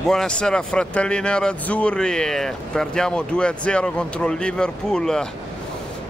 Buonasera fratelli nerazzurri, perdiamo 2-0 contro il Liverpool,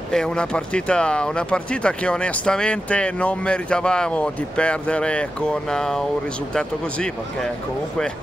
è una partita, una partita, che onestamente non meritavamo di perdere con uh, un risultato così perché comunque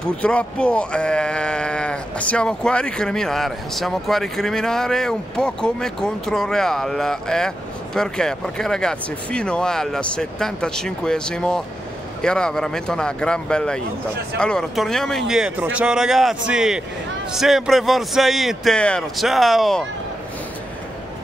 purtroppo eh, siamo qua a ricriminare, siamo qua a ricriminare un po' come contro il Real, eh? perché? Perché ragazzi fino al 75esimo era veramente una gran bella Inter. Allora, torniamo indietro, ciao ragazzi, sempre Forza Inter, ciao!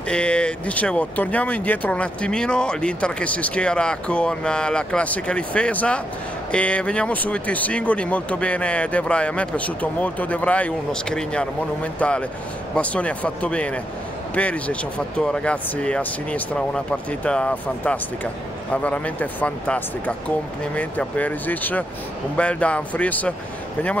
E dicevo, torniamo indietro un attimino, l'Inter che si schiera con la classica difesa. E veniamo subito ai singoli, molto bene De Vrij, a me è piaciuto molto De Vrij, uno Skriniar monumentale, Bastoni ha fatto bene, Perisic ha fatto ragazzi a sinistra una partita fantastica, ma veramente fantastica, complimenti a Perisic, un bel Dumfries, veniamo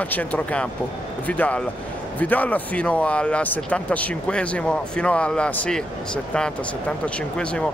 al centrocampo, Vidal, Vidal fino al 75esimo, fino al sì, 70-75esimo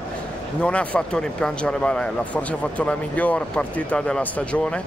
non ha fatto rimpiangere Barella, forse ha fatto la miglior partita della stagione,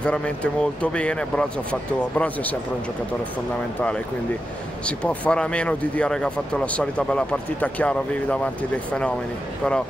veramente molto bene, Brozio, fatto, Brozio è sempre un giocatore fondamentale, quindi si può fare a meno di dire che ha fatto la solita bella partita, chiaro avevi davanti dei fenomeni, però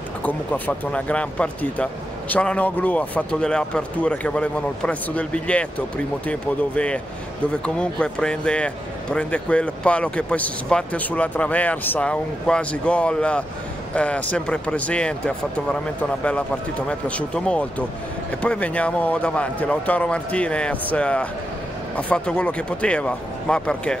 comunque ha fatto una gran partita. Cialanoglu ha fatto delle aperture che valevano il prezzo del biglietto, primo tempo dove, dove comunque prende, prende, quel palo che poi si sbatte sulla traversa, un quasi gol eh, sempre presente, ha fatto veramente una bella partita, mi è piaciuto molto. E poi veniamo davanti, Lautaro Martinez eh, ha fatto quello che poteva, ma perché?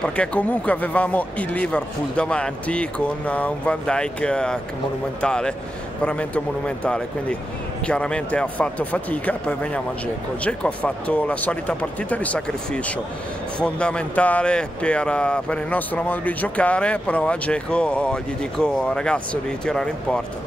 Perché comunque avevamo il Liverpool davanti con uh, un Van Dyke uh, monumentale, veramente monumentale, quindi chiaramente ha fatto fatica e poi veniamo a Geco. Geco ha fatto la solita partita di sacrificio, fondamentale per, uh, per il nostro modo di giocare, però a Geco oh, gli dico ragazzo devi tirare in porta,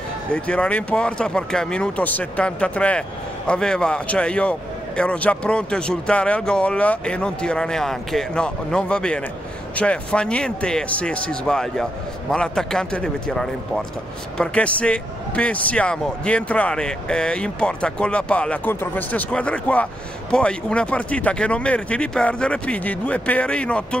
devi tirare in porta perché a minuto 73 aveva, cioè io ero già pronto a esultare al gol e non tira neanche, no, non va bene, cioè fa niente se si sbaglia, ma l'attaccante deve tirare in porta, perché se pensiamo di entrare eh, in porta con la palla contro queste squadre qua, poi una partita che non meriti di perdere, pigli due pere in otto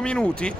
minuti,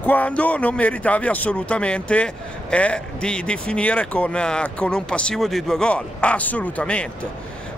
quando non meritavi assolutamente eh, di, di, finire con, uh, con, un passivo di due gol, assolutamente.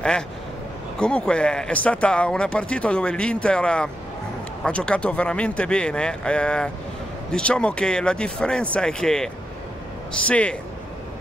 Eh. Comunque è stata una partita dove l'Inter ha giocato veramente bene. Eh, diciamo che la differenza è che se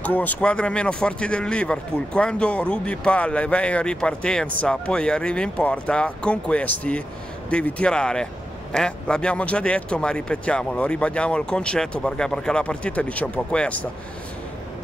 con squadre meno forti del Liverpool, quando rubi palla e vai in ripartenza, poi arrivi in porta, con questi devi tirare. Eh? L'abbiamo già detto, ma ripetiamolo, ribadiamo il concetto perché, perché la partita dice un po' questa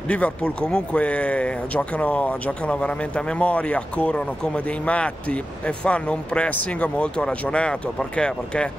Liverpool comunque giocano, giocano, veramente a memoria, corrono come dei matti e fanno un pressing molto ragionato. Perché? Perché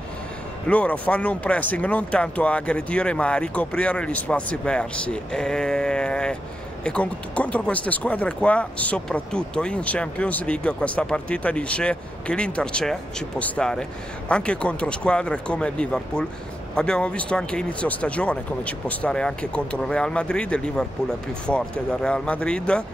loro fanno un pressing non tanto a aggredire ma a ricoprire gli spazi persi. E, e con, contro queste squadre qua, soprattutto in Champions League, questa partita dice che l'Inter c'è, ci può stare, anche contro squadre come Liverpool Abbiamo visto anche inizio stagione come ci può stare anche contro il Real Madrid, il Liverpool è più forte del Real Madrid.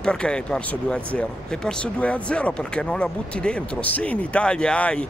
Perché hai perso 2-0? Hai perso 2-0 perché non la butti dentro. Se in Italia hai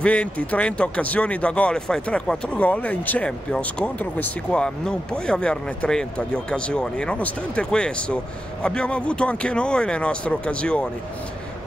20-30 occasioni da gol e fai 3-4 gol in Champions. Contro questi qua non puoi averne 30 di occasioni. E nonostante questo abbiamo avuto anche noi le nostre occasioni.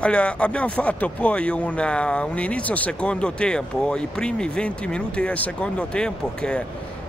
Allora, abbiamo fatto poi una, un inizio secondo tempo, i primi 20 minuti del secondo tempo che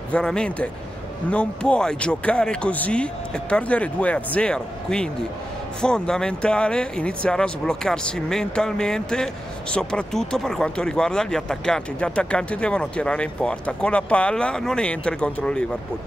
veramente non puoi giocare così e perdere 2 a 0, quindi fondamentale iniziare a sbloccarsi mentalmente, soprattutto per quanto riguarda gli attaccanti. Gli attaccanti devono tirare in porta, con la palla non entri contro il Liverpool.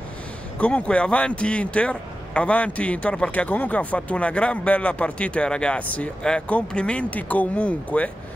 Comunque avanti Inter, avanti Inter perché comunque hanno fatto una gran bella partita i ragazzi, eh, complimenti comunque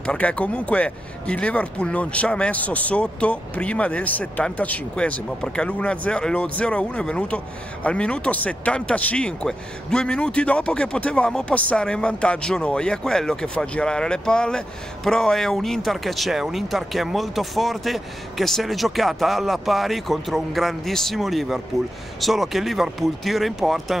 perché comunque il Liverpool non ci ha messo sotto prima del 75esimo perché lo 0-1 è venuto al minuto 75 due minuti dopo che potevamo passare in vantaggio noi. È quello che fa girare le palle però è un Inter che c'è un Inter che è molto forte che se l'è giocata alla pari contro un grandissimo Liverpool. Solo che il Liverpool tira in porta e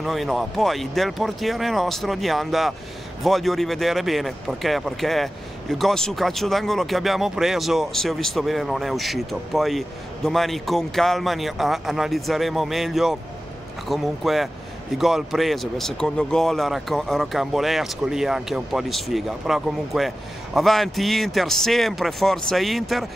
noi no. Poi del portiere nostro di Anda voglio rivedere bene perché, perché il gol su calcio d'angolo che abbiamo preso se ho visto bene non è uscito. Poi domani con calma analizzeremo meglio comunque i gol presi, il secondo gol rocambolesco lì anche un po' di sfiga, però comunque avanti Inter, sempre forza Inter,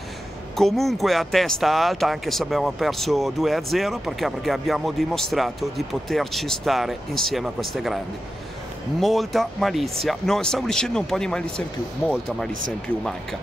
comunque a testa alta anche se abbiamo perso 2-0 perché? perché abbiamo dimostrato di poterci stare insieme a queste grandi molta malizia. No, stavo dicendo un po' di malizia in più molta malizia in più manca.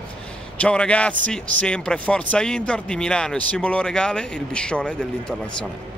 Ciao ragazzi sempre Forza Inter di Milano il simbolo regale il biscione dell'internazionale